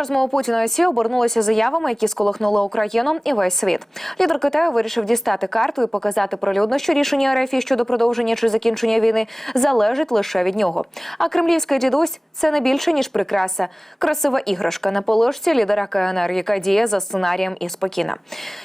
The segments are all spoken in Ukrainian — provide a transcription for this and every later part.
розмова Путіна і Сі обернулася заявами, які сколихнули Україну і весь світ. Лідер Китаю вирішив дістати карту і показати прилюдно, що рішення РФ щодо продовження чи закінчення війни залежить лише від нього. А кремлівський дідусь це не більше ніж прикраса, красива іграшка на полишці лідера КНР, яка діє за сценарієм і спокійна.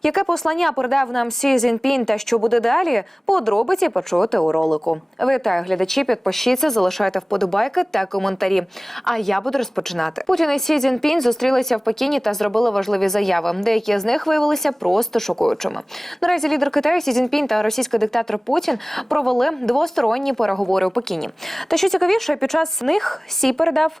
Яке послання передав нам Сі Цзіньпінь та що буде далі? Подробиці почуєте у ролику. Вітаю глядачі, підпишіться, залишайте вподобайки та коментарі. А я буду розпочинати. Путін і Сі Цзіньпінь зустрілися в Пекіні та зробили важливі заяви. Деякі з них виявилися просто шокуючими. Наразі лідер Китаю Сі Цзіньпінь та російський диктатор Путін провели двосторонні переговори у Пекіні. Та що цікавіше, під час них Сі передав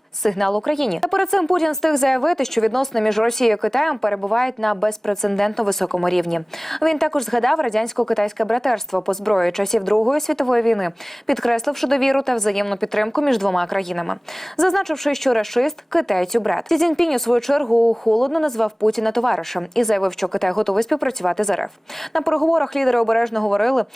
сигнал Україні. Та перед цим Путін встиг заявити, що відносини між Росією і Китаєм перебувають на безпрецедентно високому рівні. Він також згадав радянсько-китайське братерство по зброї часів Другої світової війни, підкресливши довіру та взаємну підтримку між двома країнами, зазначивши, що рашист китайцю брат. Сі Цзіньпінь у свою чергу холодно назвав Путіна товаришем і заявив, що Китай готовий співпрацювати з РФ. На переговорах лідери обережно говорили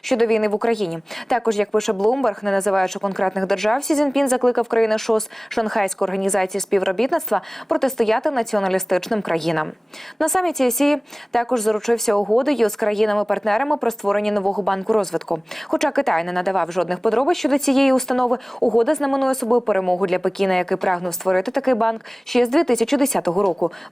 щодо війни в Україні. Також, як пише Блумберг, не називаючи конкретних держав, Сі Цзіньпін закликав країни ШОС Шанхайської організації співробітництва протистояти націоналістичним країнам. На саміті Сі також заручився угодою з країнами-партнерами про створення нового банку розвитку. Хоча Китай не надавав жодних подробиць щодо цієї установи, угода знаменує собою перемогу для Пекіна, який прагнув створити такий банк ще з 2010 року.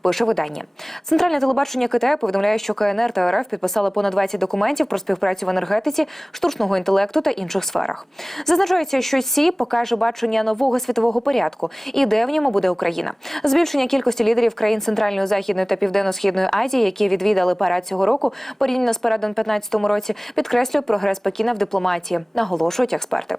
Пише видання. Центральне телебачення Китаю повідомляє, що КНР та РФ підписали понад 20 документів про співпрацю в енергетиці, штучного інтелекту та інших сферах. Зазначається, що Сі покаже бачення нового світового порядку, і де в ньому буде Україна. Збільшення кількості лідерів країн Центральної, Західної та Південно-Східної Азії, які відвідали парад цього року, порівняно з парадом 15-му році, підкреслює прогрес Пекіна в дипломатії, наголошують експерти.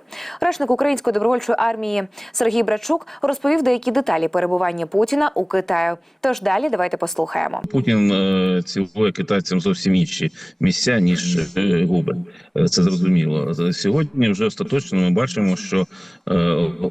Речник української добровольчої армії Сергій Брачук розповів деякі деталі перебування Путіна у Китаю. Тож далі давайте послухаємо. Путін е, цілує китайцям зовсім інші місця ніж е, губи. Е, Це зрозуміло. Сьогодні вже остаточно ми бачимо, що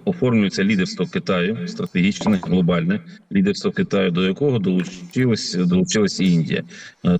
оформлюється лідерство Китаю, стратегічне глобальне лідерство Китаю, до якого долучилась долучилась Індія.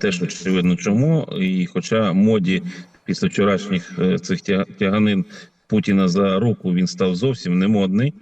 Теж очевидно, чому і, хоча моді після вчорашніх цих тя- тяганин. Путіна за руку він став зовсім не модний,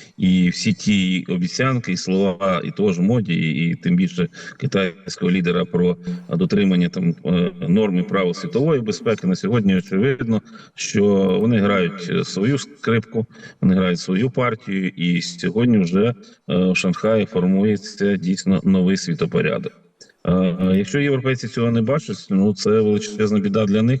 і всі ті обіцянки і слова і того ж моді, і тим більше китайського лідера про дотримання там е, норм і правил світової безпеки на сьогодні очевидно, що вони грають свою скрипку, вони грають свою партію, і сьогодні вже е, в Шанхаї формується дійсно новий світопорядок. Е, е, Якщо європейці цього не бачать, ну це величезна біда для них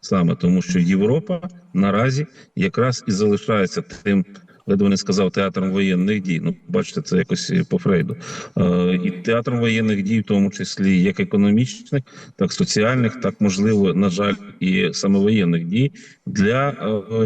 саме тому, що Європа наразі якраз і залишається тим, ледве не сказав театром воєнних дій. Ну, бачите, це якось по Фрейду. Е, і театром воєнних дій, в тому числі як економічних, так соціальних, так можливо, на жаль, і саме воєнних дій для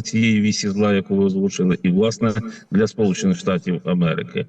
цієї вісі зла, яку ви озвучили, і власне для Сполучених Штатів Америки.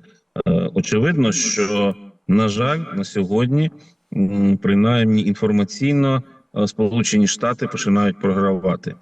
Очевидно, що на жаль, на сьогодні, принаймні інформаційно, е, Сполучені Штати починають програвати,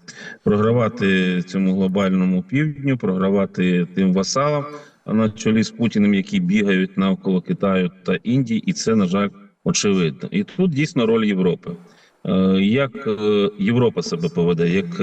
програвати цьому глобальному півдню, програвати тим васалам на чолі з Путіним, які бігають навколо Китаю та Індії, і це на жаль очевидно. І тут дійсно роль Європи. Е, Як е, Європа себе поведе, як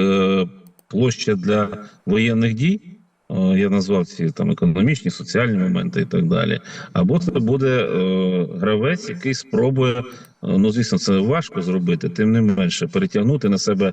площа для воєнних дій. Е, Я назвав ці там економічні, соціальні моменти і так далі. Або це буде е, гравець, який спробує. Ну, звісно, це важко зробити. Тим не менше, перетягнути на себе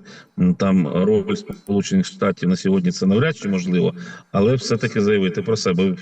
там роль Сполучених Штатів на сьогодні це навряд чи можливо, але все-таки заявити про себе е,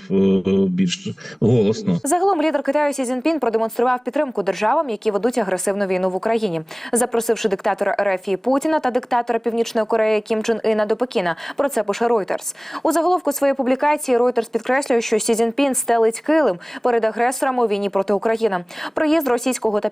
більш голосно. Загалом лідер Китаю Сі Цзіньпін продемонстрував підтримку державам, які ведуть агресивну війну в Україні, запросивши диктатора РФ Путіна та диктатора Північної Кореї Кім Чен Іна до Пекіна. Про це пише Reuters. У заголовку своєї публікації Reuters підкреслює, що Сі Цзіньпін стелить килим перед агресорами у війні проти України. Проїзд російського та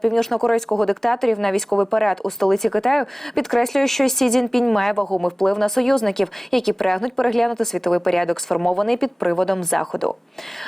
північнокорейського диктаторів на військовий парад у столиці Китаю підкреслює, що Сі Цзіньпінь має вагомий вплив на союзників, які прагнуть переглянути світовий порядок, сформований під приводом заходу.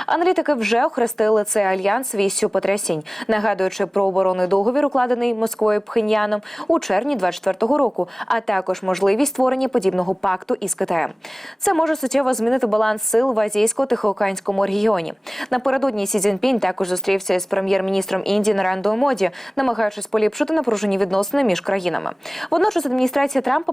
Аналітики вже охрестили цей альянс вісю потрясінь, нагадуючи про оборонний договір, укладений Москвою Пхеньяном у червні 24-го року, а також можливість створення подібного пакту із Китаєм. Це може суттєво змінити баланс сил в азійсько-тихоокеанському регіоні. Напередодні Сі Цзіньпінь також зустрівся із прем'єр-міністром Індії Нарендою Моді, намагаючись поліпшити напружені відносини між країнами. Водночас адміністрація Трампа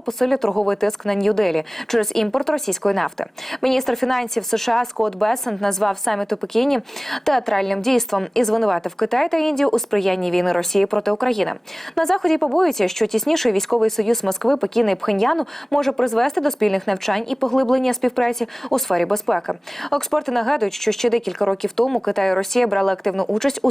посилює торговий тиск на Нью-Делі через імпорт російської нафти. Міністр фінансів США Скотт Бесент назвав саміт у Пекіні театральним дійством і звинуватив Китай та Індію у сприянні війни Росії проти України. На заході побоюються, що тісніший військовий союз Москви, Пекіна і Пхеньяну може призвести до спільних навчань і поглиблення співпраці у сфері безпеки. Експерти нагадують, що ще декілька років тому Китай і Росія брали активну участь у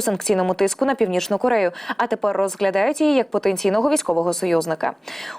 санкційному тиску на північну Корею, а тепер розглядають її як потенційного військового союзника.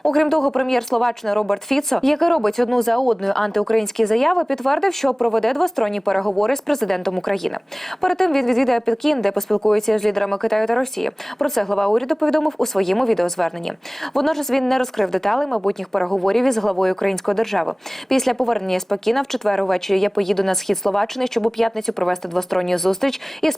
Окрім того, прем'єр Словаччини Роберт Фіцо, який робить одну за одною антиукраїнські заяви, підтвердив, що проведе двосторонні переговори з президентом України. Перед тим він відвідає Пекін, де поспілкується з лідерами Китаю та Росії. Про це глава уряду повідомив у своєму відеозверненні. Водночас він не розкрив деталей майбутніх переговорів із главою української держави. Після повернення з Пекіна в четвер увечері я поїду на схід Словаччини, щоб у п'ятницю провести двосторонню зустріч із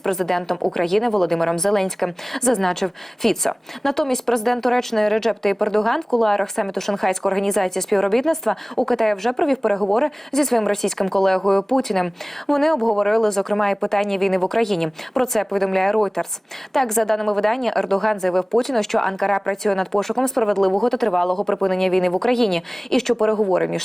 президентом України Володимиром Зеленським, зазначив Фіцо. Натомість президент Туреччини Реджеп Тейп Ердоган в кулуарах саміту Шанхайської організації співробітництва у Китаї вже провів переговори зі своїм російським колегою Путіним. Вони обговорили зокрема і питання війни в Україні. Про це повідомляє Reuters. Так, за даними видання, Ердоган заявив Путіну, що Анкара працює над пошуком справедливого та тривалого припинення війни в Україні, і що переговори між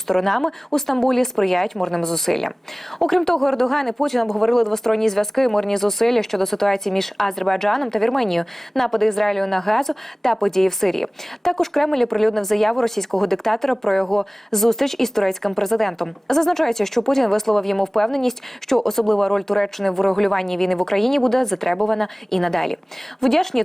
сторонами у Стамбулі сприяють мирним зусиллям. Окрім того, Ердоган і Путін обговорили двосторонні зв'язки і мирні зусилля щодо ситуації між Азербайджаном та Вірменією, напади Ізраїлю на газу та події в Сирії. Також Кремль оприлюднив заяву російського диктатора про його зустріч із турецьким президентом. Зазначається, що Путін висловив йому впевненість, що особлива роль Туреччини в урегулюванні війни в Україні буде затребувана і надалі. Вдячні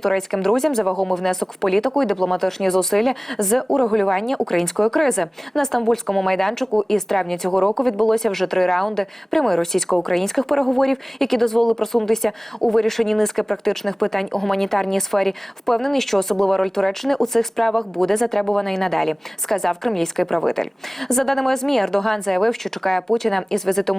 турецьким друзям за вагомий внесок в політику і дипломатичні зусилля з урегулювання української кризи. На стамбульському майданчику із травня цього року відбулося вже три раунди прямих російсько-українських переговорів, які дозволили просунутися у вирішенні низки практичних питань у гуманітарній сфері. Впевнений, що особлива роль Туреччини у цих справах буде затребувана і надалі, сказав кремлівський правитель. За даними ЗМІ, Ердоган заявив, що чекає Путіна із візитом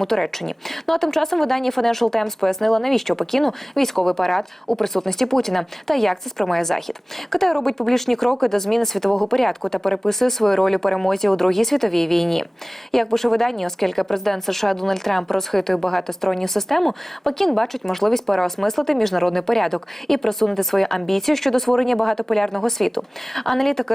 у Туреччині. Ну а тим часом видання Financial Times пояснила, навіщо Пекіну військовий парад у присутності Путіна та як це сприймає Захід. Китай робить публічні кроки до зміни світового порядку та переписує свою роль у перемозі у другій світовій війні. Як пише видання, оскільки президент США Дональд Трамп розхитує багатосторонню систему, Пекін бачить можливість переосмислити міжнародний порядок і просунути свої амбіції щодо створення багатополярного світу. Аналітики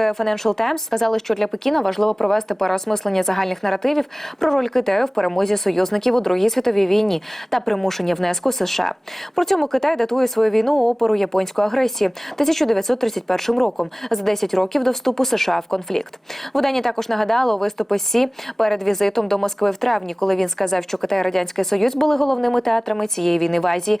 Financial Times сказали, що для Пекіна важливо провести переосмислення загальних наративів про роль Китаю в перемозі союзників у другій світовій війні та примушення внеску США. При цььому Китай датує свою війну опору японської агресії 1931 роком за 10 років до вступу США в конфлікт. Видання також нагадало виступи Сі перед візитом до Москви в травні, коли він сказав, що Китай і Радянський Союз були головними театрами цієї війни в Азії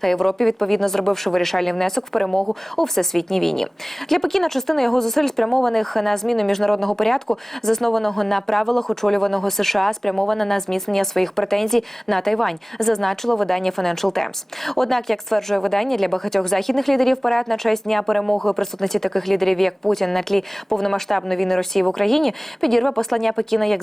та Європі, відповідно зробивши вирішальний внесок в перемогу у всесвітній війні. Для Пекіна частина його зусиль спрямованих на зміну міжнародного порядку, заснованого на правилах очолюваного США, спрямована на зміцнення своїх претензій на Тайвань, зазначило видання Financial Times. Однак, як стверджує видання, для багатьох західних лідерів парад на честь дня перемоги присутності таких лідерів, як Путін, на тлі повномасштабної війни Росії в Україні, підірве послання Пекіна як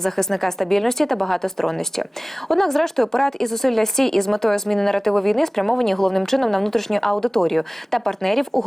захисника стабільності та багатосторонності. Однак, зрештою, парад і зусилля Сі із метою зміни наративу війни спрямовані головним чином на внутрішню аудиторію та партнерів у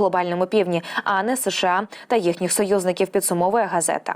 глобальному півдні, а не США та їхніх союзників. Підсумовує газета.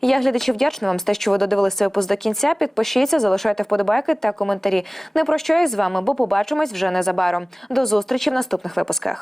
Я глядачі вдячна вам за те, що ви додивилися цей випуск до кінця. Підпишіться, залишайте вподобайки та коментарі. Не прощаюсь з вами, бо побачимось вже незабаром. До зустрічі в наступних випусках.